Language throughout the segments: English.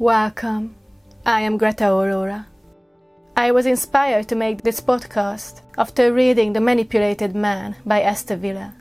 Welcome. I am Greta Aurora. I was inspired to make this podcast after reading The Manipulated Man by Esther Vilar.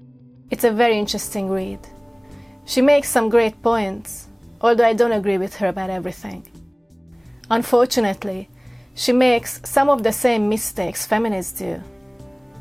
It's a very interesting read. She makes some great points, although I don't agree with her about everything. Unfortunately, she makes some of the same mistakes feminists do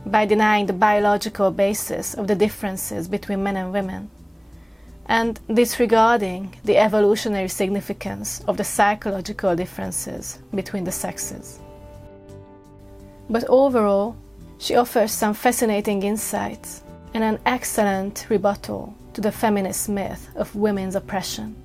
by denying the biological basis of the differences between men and women and disregarding the evolutionary significance of the psychological differences between the sexes. But overall, she offers some fascinating insights and an excellent rebuttal to the feminist myth of women's oppression.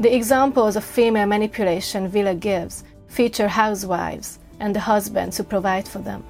The examples of female manipulation Vilar gives feature housewives and the husbands who provide for them.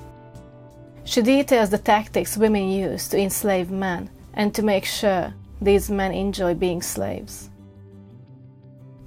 She details the tactics women use to enslave men and to make sure these men enjoy being slaves.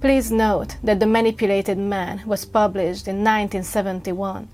Please note that The Manipulated Man was published in 1971,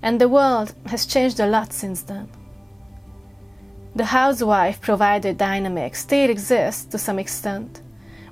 and the world has changed a lot since then. The housewife provider dynamic still exists to some extent,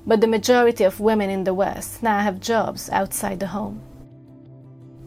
but the majority of women in the West now have jobs outside the home.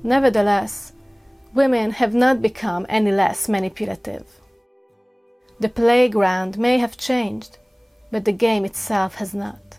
Nevertheless, women have not become any less manipulative. The playground may have changed, but the game itself has not.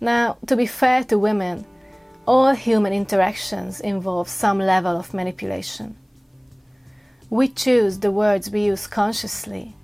Now, to be fair to women, all human interactions involve some level of manipulation. We choose the words we use consciously,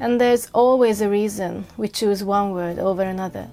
and there's always a reason we choose one word over another.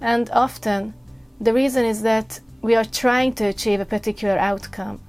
And often, the reason is that we are trying to achieve a particular outcome,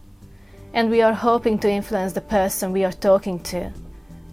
and we are hoping to influence the person we are talking to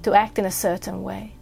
to act in a certain way.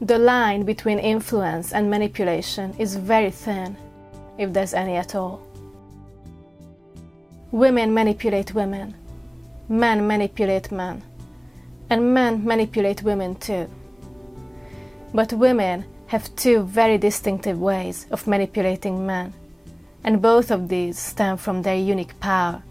The line between influence and manipulation is very thin, if there's any at all. Women manipulate women, men manipulate men, and men manipulate women too. But women have two very distinctive ways of manipulating men, and both of these stem from their unique power,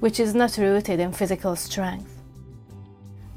which is not rooted in physical strength.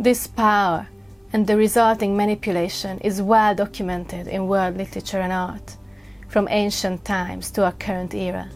This power and the resulting manipulation is well documented in world literature and art, from ancient times to our current era.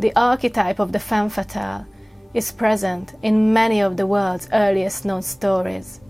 The archetype of the femme fatale is present in many of the world's earliest known stories,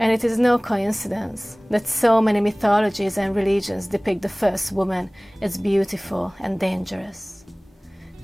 and it is no coincidence that so many mythologies and religions depict the first woman as beautiful and dangerous.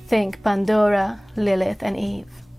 Think Pandora, Lilith, and Eve.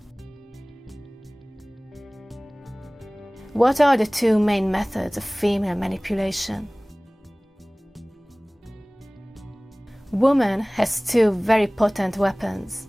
What are the two main methods of female manipulation? Woman has two very potent weapons,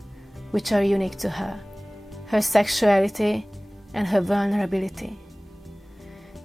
which are unique to her her sexuality and her vulnerability.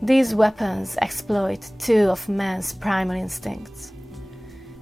These weapons exploit two of man's primal instincts.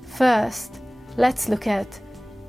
First, let's look at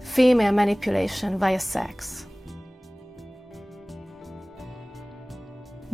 female manipulation via sex.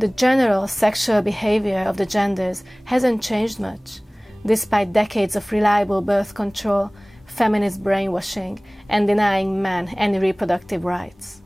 The general sexual behavior of the genders hasn't changed much, despite decades of reliable birth control, feminist brainwashing, and denying men any reproductive rights.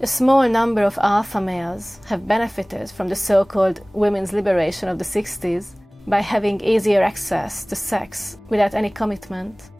A small number of alpha males have benefited from the so called women's liberation of the 60s by having easier access to sex without any commitment.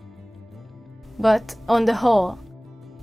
But on the whole,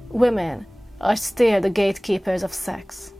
women are still the gatekeepers of sex.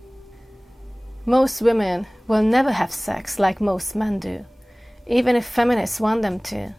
Most women will never have sex like most men do, even if feminists want them to,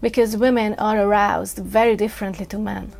because women are aroused very differently to men.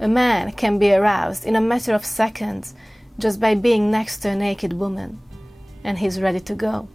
A man can be aroused in a matter of seconds just by being next to a naked woman, and he's ready to go.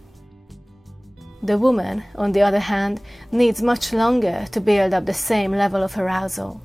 The woman, on the other hand, needs much longer to build up the same level of arousal.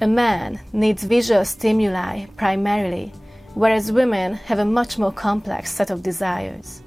A man needs visual stimuli primarily whereas women have a much more complex set of desires.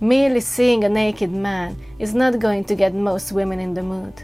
Merely seeing a naked man is not going to get most women in the mood.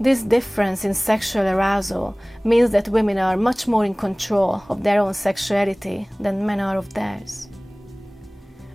This difference in sexual arousal means that women are much more in control of their own sexuality than men are of theirs.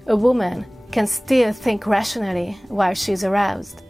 A woman can still think rationally while she is aroused,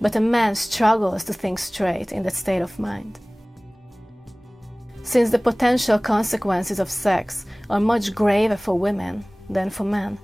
but a man struggles to think straight in that state of mind. Since the potential consequences of sex are much graver for women than for men,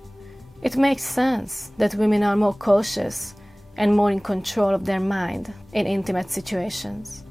It makes sense that women are more cautious and more in control of their mind in intimate situations.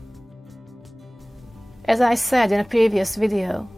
As I said in a previous video,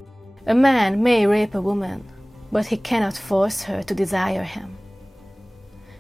a man may rape a woman, but he cannot force her to desire him.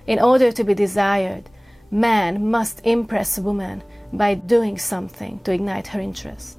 In order to be desired, man must impress a woman by doing something to ignite her interest.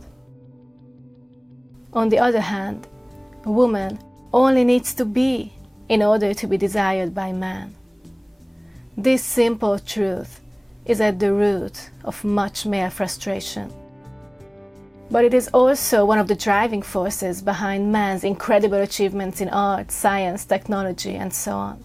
On the other hand, a woman only needs to be in order to be desired by man. This simple truth is at the root of much male frustration. But it is also one of the driving forces behind man's incredible achievements in art, science, technology, and so on.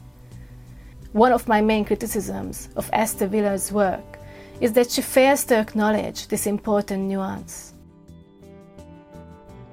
One of my main criticisms of Esther Vilar's work is that she fails to acknowledge this important nuance.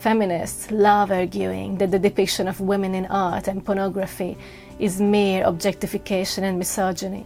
Feminists love arguing that the depiction of women in art and pornography is mere objectification and misogyny.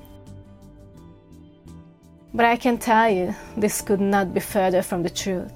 But I can tell you, this could not be further from the truth.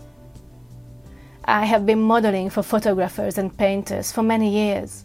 I have been modeling for photographers and painters for many years,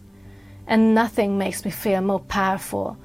and nothing makes me feel more powerful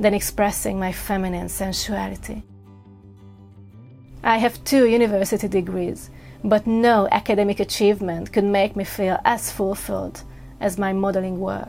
than expressing my feminine sensuality. I have two university degrees but no academic achievement could make me feel as fulfilled as my modeling work.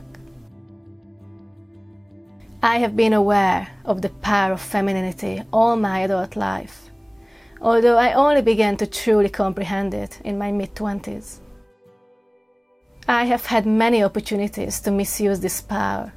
I have been aware of the power of femininity all my adult life, although I only began to truly comprehend it in my mid 20s. I have had many opportunities to misuse this power,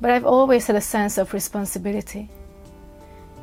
but I've always had a sense of responsibility.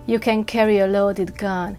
You can carry a loaded gun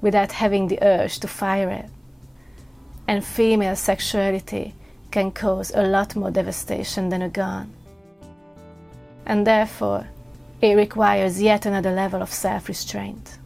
without having the urge to fire it and female sexuality can cause a lot more devastation than a gun. And therefore, it requires yet another level of self restraint.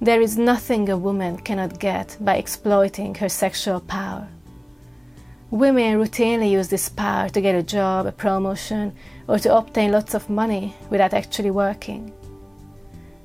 There is nothing a woman cannot get by exploiting her sexual power. Women routinely use this power to get a job, a promotion, or to obtain lots of money without actually working.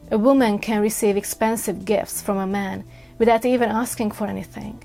A woman can receive expensive gifts from a man without even asking for anything.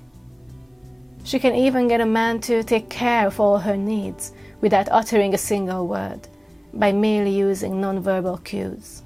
She can even get a man to take care of all her needs without uttering a single word, by merely using nonverbal cues.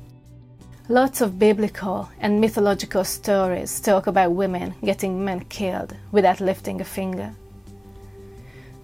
Lots of biblical and mythological stories talk about women getting men killed without lifting a finger.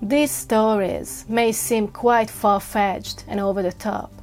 These stories may seem quite far fetched and over the top,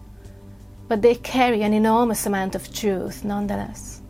but they carry an enormous amount of truth nonetheless.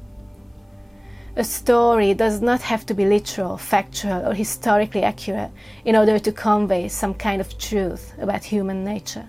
A story does not have to be literal, factual, or historically accurate in order to convey some kind of truth about human nature.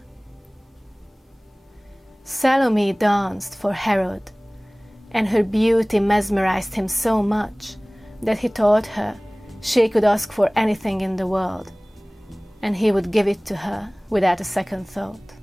Salome danced for Herod, and her beauty mesmerized him so much that he told her she could ask for anything in the world, and he would give it to her without a second thought.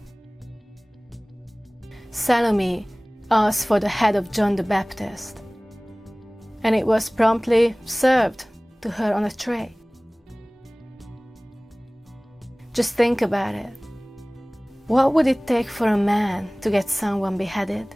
Salome asked for the head of John the Baptist, and it was promptly served to her on a tray. Just think about it. What would it take for a man to get someone beheaded?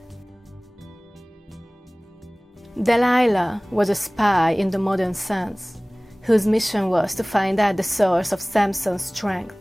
Delilah was a spy in the modern sense, whose mission was to find out the source of Samson's strength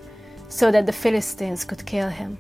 so that the Philistines could kill him.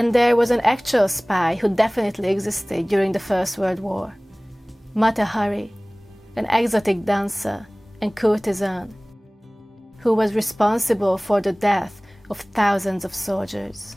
And there was an actual spy who definitely existed during the First World War Mata Hari, an exotic dancer and courtesan who was responsible for the death of thousands of soldiers.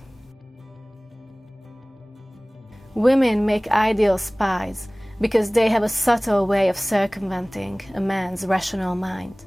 Women make ideal spies because they have a subtle way of circumventing a man's rational mind.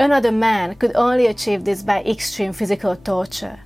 Another man could only achieve this by extreme physical torture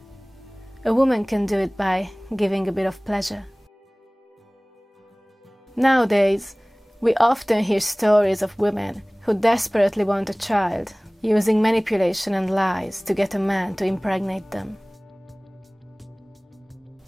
a woman can do it by giving a bit of pleasure. Nowadays, we often hear stories of women who desperately want a child, using manipulation and lies to get a man to impregnate them.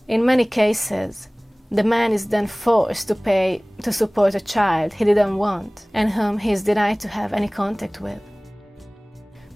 In many cases, the man is then forced to pay to support a child he didn't want and whom he is denied to have any contact with.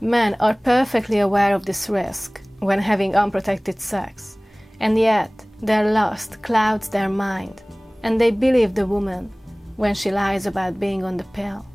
Men are perfectly aware of this risk when having unprotected sex, and yet their lust clouds their mind, and they believe the woman when she lies about being on the pill.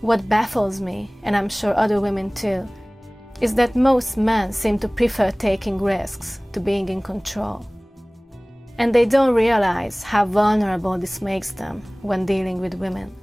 What baffles me, and I'm sure other women too, is that most men seem to prefer taking risks to being in control. And they don't realize how vulnerable this makes them when dealing with women.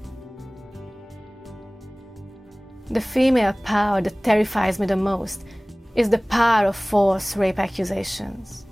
The female power that terrifies me the most is the power of false rape accusations.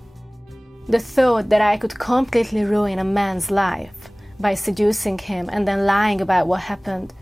The thought that I could completely ruin a man's life by seducing him and then lying about what happened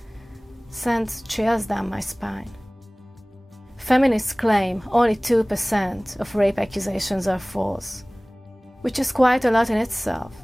sends chills down my spine. Feminists claim only 2% of rape accusations are false, which is quite a lot in itself.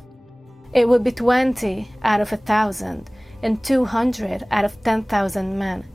It would be 20 out of a thousand and 200 out of 10,000 men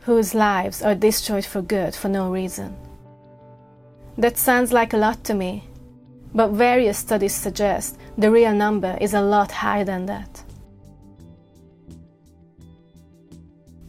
whose lives are destroyed for good for no reason. That sounds like a lot to me, but various studies suggest the real number is a lot higher than that.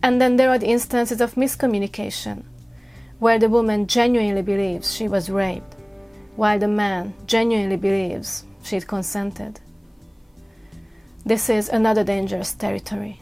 And then there are the instances of miscommunication, where the woman genuinely believes she was raped, while the man genuinely believes she'd consented. This is another dangerous territory.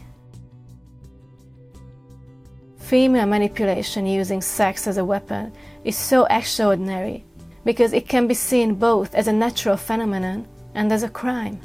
Female manipulation using sex as a weapon is so extraordinary because it can be seen both as a natural phenomenon and as a crime.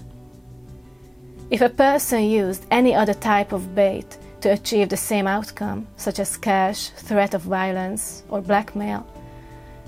If a person used any other type of bait to achieve the same outcome, such as cash, threat of violence, or blackmail,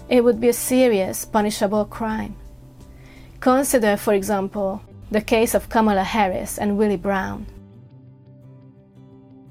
it would be a serious, punishable crime. Consider, for example, the case of Kamala Harris and Willie Brown.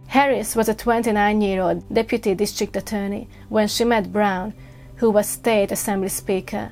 Harris was a 29 year old deputy district attorney when she met Brown, who was state assembly speaker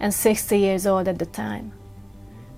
and 60 years old at the time.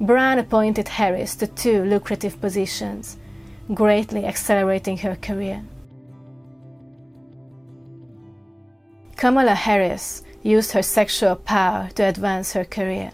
Brown appointed Harris to two lucrative positions, greatly accelerating her career. Kamala Harris used her sexual power to advance her career.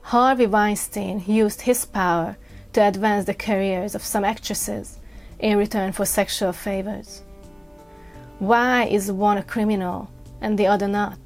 Harvey Weinstein used his power to advance the careers of some actresses in return for sexual favors? Why is one a criminal and the other not?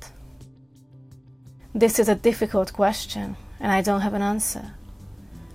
This is a difficult question, and I don't have an answer.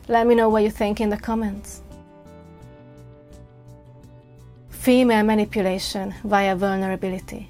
Let me know what you think in the comments. Female manipulation via vulnerability.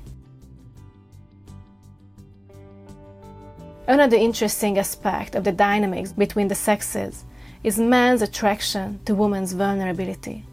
Another interesting aspect of the dynamics between the sexes is man's attraction to woman's vulnerability.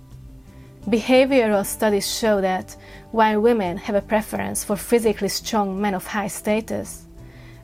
Behavioral studies show that while women have a preference for physically strong men of high status,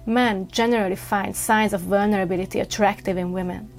men generally find signs of vulnerability attractive in women.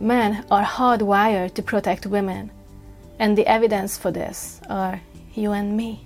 Men are hardwired to protect women, and the evidence for this are you and me.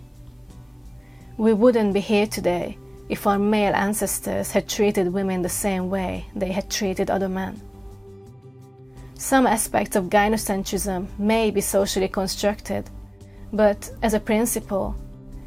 We wouldn't be here today if our male ancestors had treated women the same way they had treated other men. Some aspects of gynocentrism may be socially constructed, but as a principle,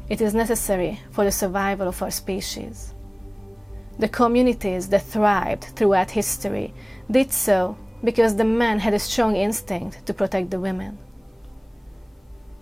it is necessary for the survival of our species. The communities that thrived throughout history did so because the men had a strong instinct to protect the women.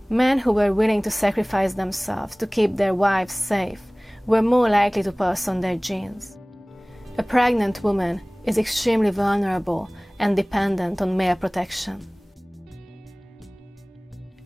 Men who were willing to sacrifice themselves to keep their wives safe were more likely to pass on their genes. A pregnant woman is extremely vulnerable and dependent on male protection.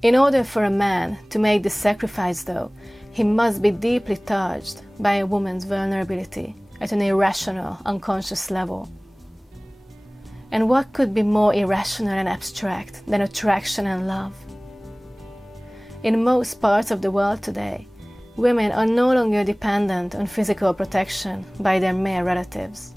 In order for a man to make this sacrifice, though, he must be deeply touched by a woman's vulnerability at an irrational, unconscious level. And what could be more irrational and abstract than attraction and love? In most parts of the world today, women are no longer dependent on physical protection by their male relatives.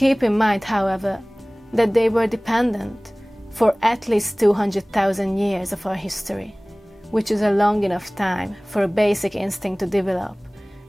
Keep in mind, however, that they were dependent for at least 200,000 years of our history, which is a long enough time for a basic instinct to develop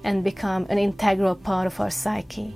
and become an integral part of our psyche.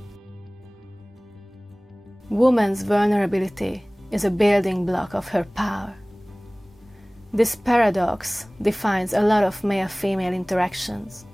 Woman's vulnerability is a building block of her power. This paradox defines a lot of male female interactions.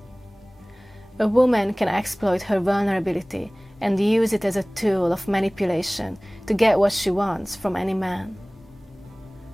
A woman can exploit her vulnerability and use it as a tool of manipulation to get what she wants from any man.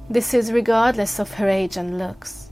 This is regardless of her age and looks.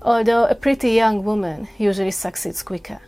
Although a pretty young woman usually succeeds quicker.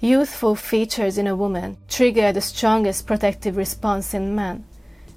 Youthful features in a woman trigger the strongest protective response in men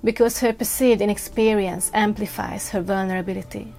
because her perceived inexperience amplifies her vulnerability.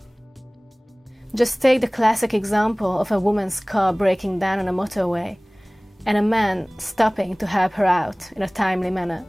Just take the classic example of a woman's car breaking down on a motorway and a man stopping to help her out in a timely manner.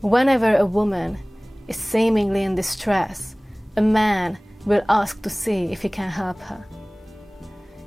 Whenever a woman is seemingly in distress, a man will ask to see if he can help her.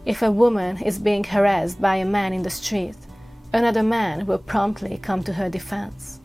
If a woman is being harassed by a man in the street, another man will promptly come to her defense.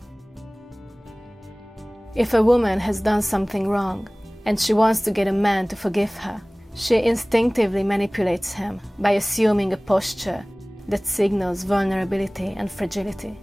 If a woman has done something wrong and she wants to get a man to forgive her, she instinctively manipulates him by assuming a posture that signals vulnerability and fragility.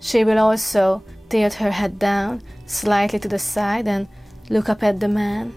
She will also tilt her head down slightly to the side and look up at the man,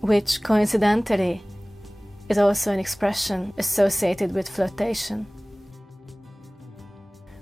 which coincidentally is also an expression associated with flirtation.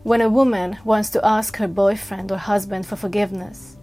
When a woman wants to ask her boyfriend or husband for forgiveness,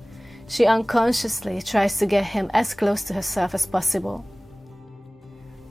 she unconsciously tries to get him as close to herself as possible.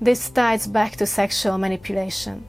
This ties back to sexual manipulation.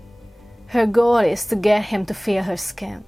Her goal is to get him to feel her skin.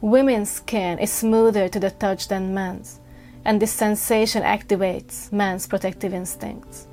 Women's skin is smoother to the touch than men's, and this sensation activates men's protective instincts.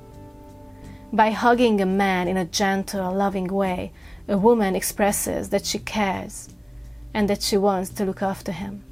By hugging a man in a gentle, loving way, a woman expresses that she cares and that she wants to look after him.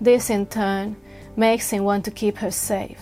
This, in turn, makes him want to keep her safe,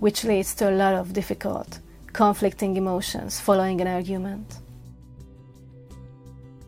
which leads to a lot of difficult, conflicting emotions following an argument.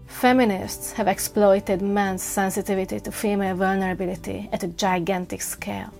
Feminists have exploited men's sensitivity to female vulnerability at a gigantic scale.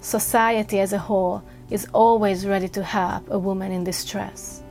Society as a whole is always ready to help a woman in distress.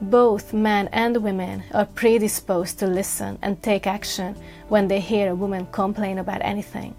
Both men and women are predisposed to listen and take action when they hear a woman complain about anything.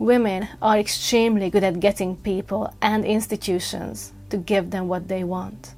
Women are extremely good at getting people and institutions to give them what they want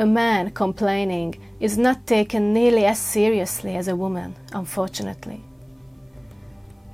a man complaining is not taken nearly as seriously as a woman, unfortunately.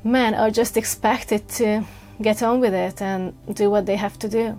Men are just expected to get on with it and do what they have to do.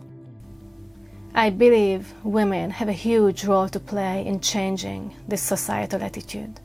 I believe women have a huge role to play in changing this societal attitude.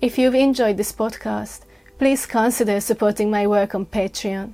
If you've enjoyed this podcast, please consider supporting my work on Patreon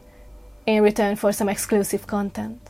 in return for some exclusive content.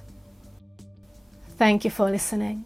Thank you for listening.